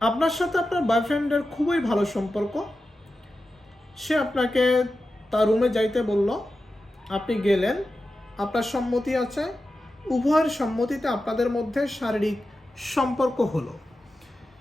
আপনার সাথে আপনার বয়ফ্রেন্ডের খুবই ভালো সম্পর্ক। সে আপনাকে তার রুমে যাইতে বলল, আপনি গেলেন। আপনার সম্মতি আছে। উভয়ের সম্মতিতে আপনাদের মধ্যে শারীরিক সম্পর্ক হলো।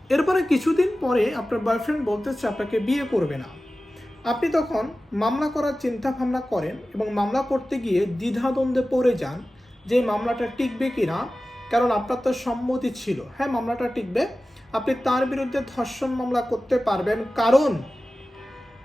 এরপরে কিছুদিন পরে আপনার বয়ফ্রেন্ড বলতেছে, আপনাকে বিয়ে করবে না। আপনি তখন মামলা করার চিন্তা ভাবনা করেন এবং মামলা করতে গিয়ে দ্বিধাদ্বন্দ্বে পড়ে যান যে মামলাটা টিকবে কি না কারণ আপনার তো সম্মতি ছিল। হ্যাঁ মামলাটা টিকবে। আপনি তার বিরুদ্ধে ধর্ষণ মামলা করতে পারবেন। কারণ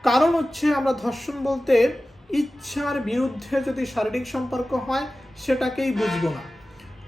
কারণ হচ্ছে আমরা ধর্ষণ বলতে ইচ্ছার বিরুদ্ধে যদি শারীরিক সম্পর্ক হয়, সেটাকেই বুঝব না।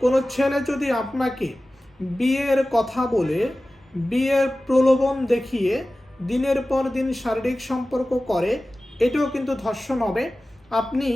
কোনো ছেলে যদি আপনাকে বিয়ের কথা বলে, বিয়ের প্রলোভন দেখিয়ে দিনের পর দিন শারীরিক সম্পর্ক করে, এটাও কিন্তু ধর্ষণ হবে। আপনি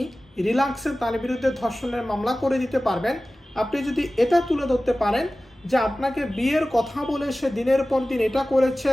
রিল্যাক্সে তার বিরুদ্ধে ধর্ষণের মামলা করে দিতে পারবেন। আপনি যদি এটা তুলে ধরতে পারেন যে আপনাকে বিয়ের কথা বলে সে দিনের পর দিন এটা করেছে,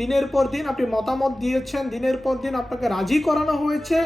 দিনের পর দিন আপনি মতামত দিয়েছেন, দিনের পর দিন আপনাকে রাজি করানো হয়েছে,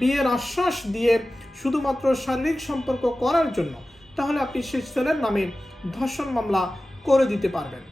বিয়ের আশ্বাস দিয়ে শুধুমাত্র শারীরিক সম্পর্ক করার জন্য, তাহলে আপনি সেই ছেলের নামে ধর্ষণ মামলা করে দিতে পারবেন।